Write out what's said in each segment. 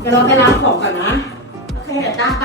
เดี๋ยวเราไปล้างของก่อนนะ โอเคเดี๋ยวตามไป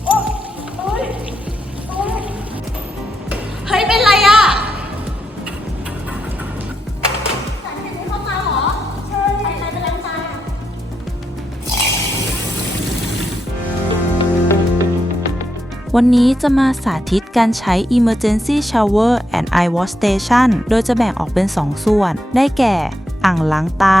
วันนี้จะมาสาธิตการใช้ Emergency Shower and Eye Wash Station โดยจะแบ่งออกเป็น 2 ส่วน ได้แก่ อ่างล้างตา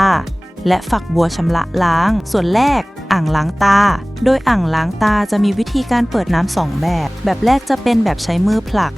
และฝักบัวชำระล้าง ส่วนแรก อ่างล้างตา โดยอ่างล้างตาจะมีวิธีการเปิดน้ำสองแบบ แบบแรกจะเป็นแบบใช้มือผลัก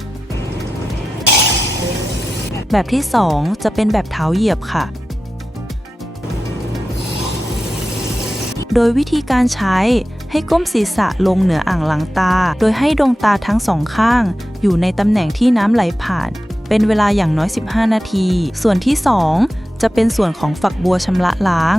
แบบที่ 2 จะเป็นแบบเท้าเหยียบค่ะโดยวิธีการใช้ ให้ก้มศีรษะลงเหนืออ่างล้างตา โดยให้ดวงตาทั้งสองข้าง อยู่ในตำแหน่งที่น้ำไหลผ่าน เป็นเวลาอย่างน้อย 15 นาที ส่วนที่ 2 จะเป็นส่วนของฝักบัวชำระล้าง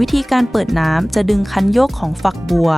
วิธีการเปิดน้ำจะดึงคันโยกของฝักบัว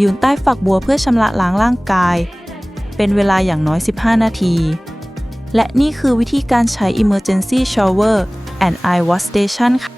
ยืนใต้ฝักบัวเพื่อชำระล้างร่างกาย เป็นเวลาอย่างน้อย 15 นาที และนี่คือวิธีการใช้ Emergency Shower and Eye Wash Station ค่ะ